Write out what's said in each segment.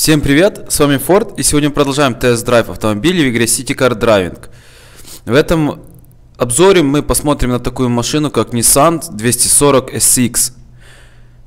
Всем привет, с вами Форд, и сегодня продолжаем тест-драйв автомобилей в игре City Car Driving. В этом обзоре мы посмотрим на такую машину, как Nissan 240 SX.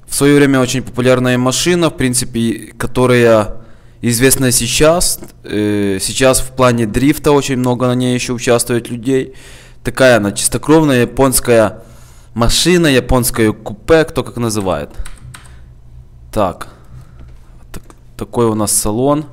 В свое время очень популярная машина, в принципе, которая известна сейчас. Э, сейчас в плане дрифта очень много на ней еще участвует людей. Такая она чистокровная японская машина, японское купе, кто как называет. Так, такой у нас салон.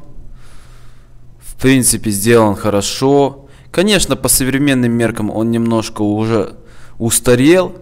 В принципе, сделан хорошо. Конечно, по современным меркам он немножко уже устарел.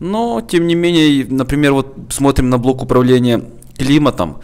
Но, тем не менее, например, вот смотрим на блок управления климатом.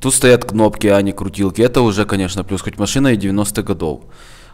Тут стоят кнопки, а не крутилки. Это уже, конечно, плюс хоть машина и 90-х годов.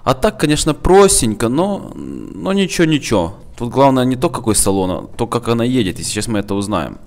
А так, конечно, простенько, но, но ничего-ничего. Тут главное не то, какой салон, а то, как она едет. И сейчас мы это узнаем.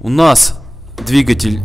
У нас двигатель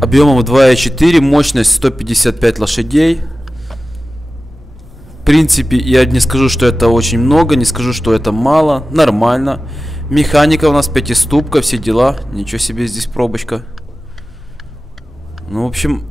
объемом 2.4, мощность 155 лошадей. В принципе, я не скажу, что это очень много, не скажу, что это мало, нормально. Механика у нас пятиступка, все дела. Ничего себе здесь пробочка. Ну, в общем,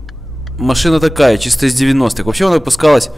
машина такая, чисто из 90-х. Вообще она выпускалась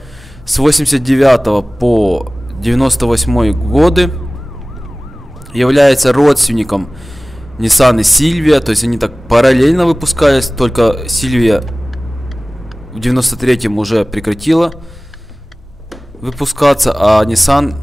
с 89 по 98 годы. Является родственником Nissan и Сильвия, то есть они так параллельно выпускались, только Сильвия в 93-м уже прекратила выпускаться, а Nissan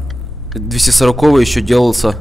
240 еще делался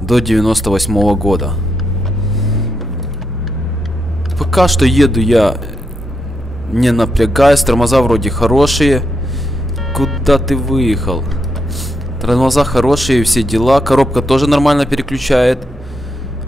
до 98 -го года. Пока что еду я не напрягаясь, тормоза вроде хорошие. Куда ты выехал? Тормоза хорошие, все дела, коробка тоже нормально переключает.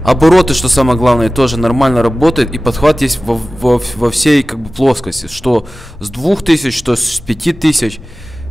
Обороты, что самое главное, тоже нормально работает. И подхват есть во, во, во всей как бы плоскости. Что с 2000, что с 5000.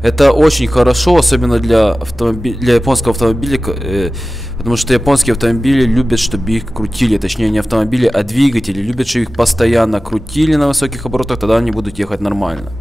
Это очень хорошо, особенно для, автомобиля, для японского автомобиля. Э, потому что японские автомобили любят, чтобы их крутили. Точнее, не автомобили, а двигатели. Любят, чтобы их постоянно крутили на высоких оборотах. Тогда они будут ехать нормально.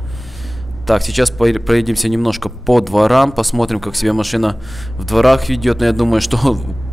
Так, сейчас проедемся немножко по дворам, посмотрим, как себя машина в дворах ведет. Но я думаю, что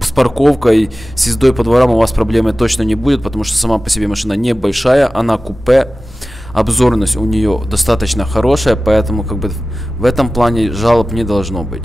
с парковкой, с ездой по дворам у вас проблемы точно не будет, потому что сама по себе машина небольшая, она купе. Обзорность у нее достаточно хорошая, поэтому как бы в этом плане жалоб не должно быть.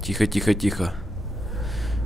Тихо, тихо, тихо.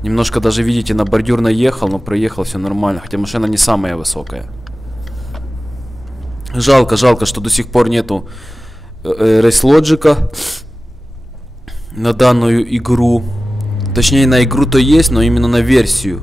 Немножко даже, видите, на бордюр наехал, но проехал, все нормально. Хотя машина не самая высокая. Жалко, жалко, что до сих пор нету э, Race Logic на данную игру. Точнее, на игру-то есть, но именно на версию.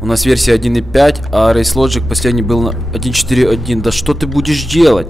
У нас версия 1.5, а Race Logic последний был на 1.4.1. Да что ты будешь делать?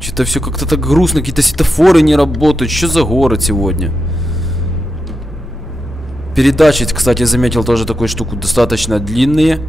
Что-то все как-то так грустно, какие-то светофоры не работают. Что за город сегодня? Передачи, кстати, заметил тоже такую штуку, достаточно длинные.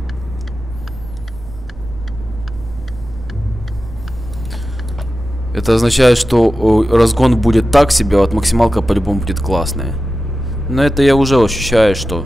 Это означает, что разгон будет так себе, а вот максималка по-любому будет классная. Но это я уже ощущаю, что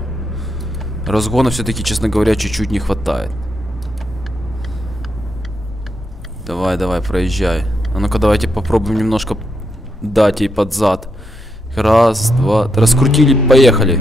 разгона все-таки, честно говоря, чуть-чуть не хватает. Давай, давай, проезжай. А ну-ка, давайте попробуем немножко дать ей под зад. Раз, два, раскрутили, поехали.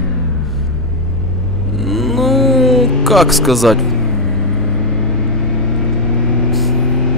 Ну, как сказать?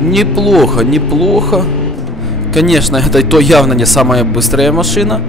Неплохо, неплохо. Конечно, это то явно не самая быстрая машина.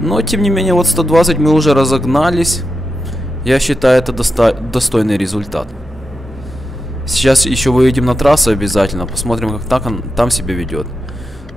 Но, тем не менее, вот 120 мы уже разогнались. Я считаю, это доста достойный результат. Сейчас еще выйдем на трассу обязательно. Посмотрим, как так он там себя ведет.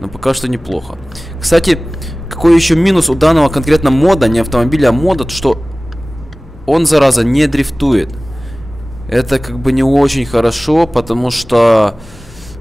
Но пока что неплохо. Кстати, какой еще минус у данного конкретно мода, не автомобиля, а мода, что он, зараза, не дрифтует. Это как бы не очень хорошо, потому что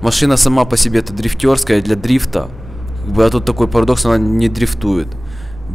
машина сама по себе это дрифтерская для дрифта. Как бы, а тут такой парадокс, она не дрифтует.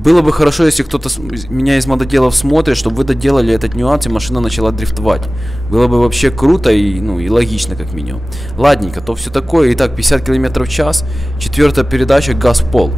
Было бы хорошо, если кто-то меня из мододелов смотрит, чтобы вы доделали этот нюанс и машина начала дрифтовать. Было бы вообще круто и, ну, и логично как минимум. Ладненько, то все такое. Итак, 50 км в час. Четвертая передача, газ в пол.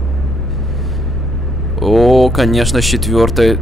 О, конечно, четвертая.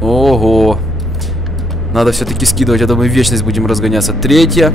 Ого. Надо все-таки скидывать, а то мы вечность будем разгоняться. Третья.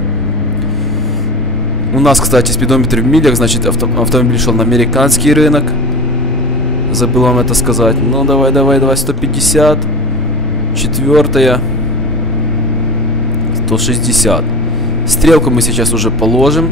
У нас, кстати, спидометр в милях, значит, авто автомобиль шел на американский рынок. Забыл вам это сказать. Ну, давай, давай, давай, 150. Четвертая. то 60. Стрелку мы сейчас уже положим.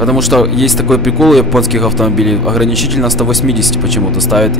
Потому что есть такой прикол у японских автомобилей. Ограничитель на 180 почему-то ставят.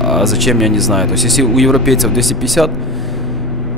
А зачем, я не знаю. То есть, если у европейцев 250,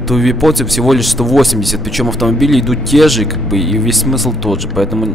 то у японцев всего лишь 180. Причем автомобили идут те же, как бы, и весь смысл тот же. Поэтому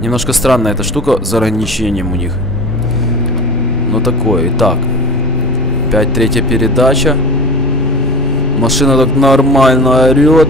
немножко странная эта штука с ограничением у них. Ну такое. Итак. 5 третья передача. Машина так нормально орет.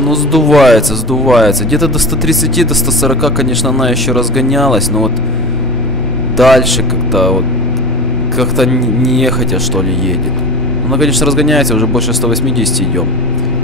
Ну, сдувается, сдувается. Где-то до 130, до 140, конечно, она еще разгонялась, но вот дальше как-то вот как-то нехотя, что ли, едет. Она, конечно, разгоняется, уже больше 180 идем.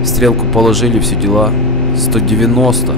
Стрелку положили, все дела. 190.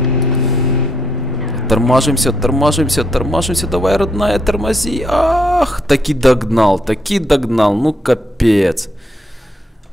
Тормажимся, тормажимся, тормажимся. Давай, родная, тормози. Ах, таки догнал, таки догнал. Ну, капец.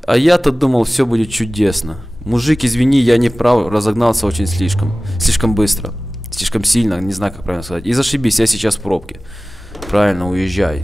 А я-то думал, все будет чудесно. Мужик, извини, я не прав, разогнался очень слишком. Слишком быстро. Слишком сильно, не знаю, как правильно сказать. И зашибись, я сейчас в пробке. Правильно, уезжай.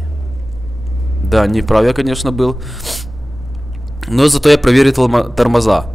Да, не прав я, конечно, был. Но зато я проверил тормоза.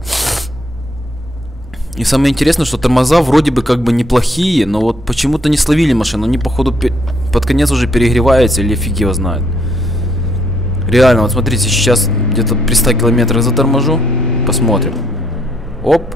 И самое интересное, что тормоза вроде бы как бы неплохие, но вот почему-то не словили машину. Они, походу, под конец уже перегреваются или фиг его знает. Реально, вот смотрите, сейчас где-то при 100 километрах заторможу. Посмотрим. Оп.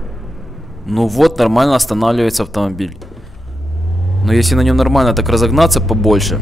Ну вот, нормально останавливается автомобиль. Но если на нем нормально так разогнаться побольше,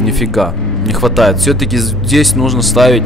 нифига, не хватает. Все-таки здесь нужно ставить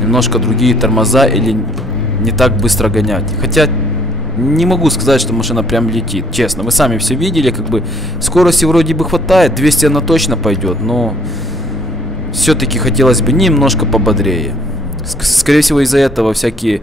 немножко другие тормоза или не так быстро гонять. Хотя не могу сказать, что машина прям летит, честно. Вы сами все видели, как бы скорости вроде бы хватает, 200 она точно пойдет, но все-таки хотелось бы немножко пободрее. Скорее всего из-за этого всякие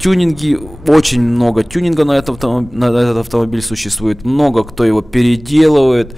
Тюнинги, очень много тюнинга на этот, на этот автомобиль существует. Много кто его переделывает.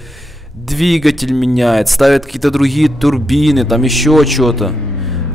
Двигатель меняет, ставят какие-то другие турбины, там еще что-то.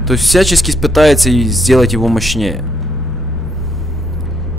То есть всячески пытается сделать его мощнее.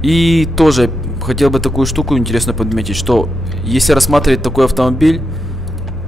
И тоже хотел бы такую штуку интересно подметить, что если рассматривать такой автомобиль,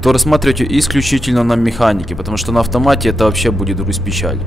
то рассматривать исключительно на механике, потому что на автомате это вообще будет грусть печаль.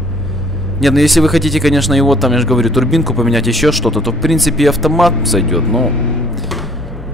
Нет, ну если вы хотите, конечно, его, там, я же говорю, турбинку поменять, еще что-то, то, в принципе, и автомат сойдет, но...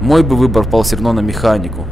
Мой бы выбор пал все равно на механику.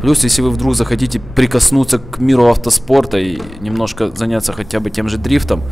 Плюс, если вы вдруг захотите прикоснуться к миру автоспорта и немножко заняться хотя бы тем же дрифтом,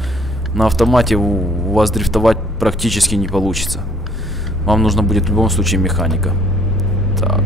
на автомате у, вас дрифтовать практически не получится. Вам нужно будет в любом случае механика. Так.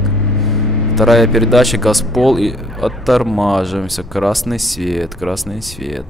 Вторая передача, газ пол и оттормаживаемся. Красный свет, красный свет.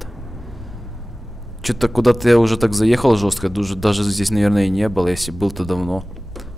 Что-то куда-то я уже так заехал жестко, даже, даже здесь, наверное, и не было, если был, то давно.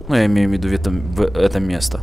Ну, я имею в виду в это, в это место.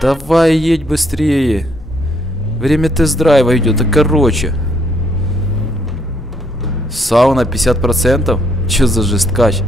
Давай, едь быстрее. Время тест-драйва идет, а короче. Сауна 50%? Че за жесткач?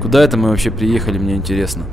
Куда это мы вообще приехали, мне интересно.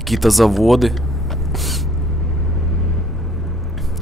Какие-то заводы.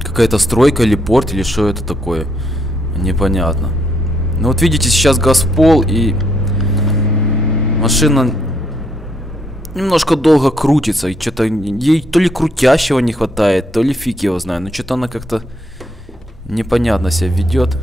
Какая-то стройка или порт, или что это такое? Непонятно. Ну вот видите, сейчас газ в пол и машина немножко долго крутится. И что-то ей то ли крутящего не хватает, то ли фиг его знает. Но что-то она как-то непонятно себя ведет.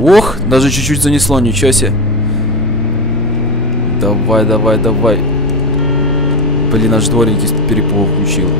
Ох, даже чуть-чуть занесло, ничего себе. Давай, давай, давай. Блин, аж дворники перепол включил.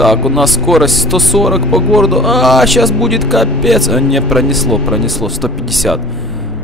Так, у нас скорость 140 по городу. А, сейчас будет капец. А, не, пронесло, пронесло. 150.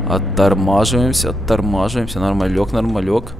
Оттормаживаемся, оттормаживаемся. Нормалек, нормалек.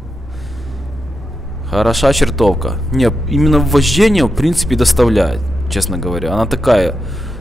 Хороша чертовка. Не, именно вождение, в принципе, доставляет, честно говоря. Она такая,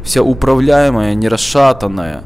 вся управляемая, не расшатанная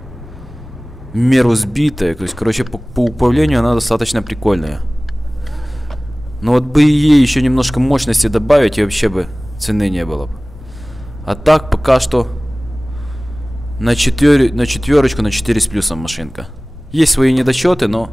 меру сбитая. То есть, короче, по, по управлению она достаточно прикольная. Но вот бы ей еще немножко мощности добавить, и вообще бы цены не было бы. А так, пока что на, четвер... на четверочку, на 4 с плюсом машинка. Есть свои недочеты, но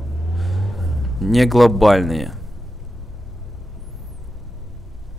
не глобальные.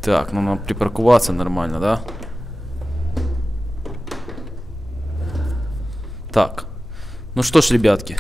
Так, ну надо припарковаться нормально, да? Так. Ну что ж, ребятки.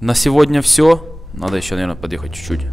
На сегодня все. Надо еще, наверное, подъехать чуть-чуть.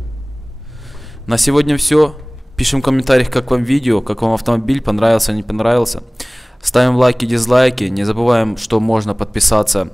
На сегодня все. Пишем в комментариях, как вам видео, как вам автомобиль, понравился, не понравился. Ставим лайки, дизлайки. Не забываем, что можно подписаться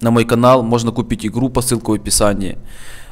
на мой канал. Можно купить игру по ссылке в описании.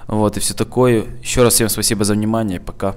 Вот и все такое. Еще раз всем спасибо за внимание. Пока.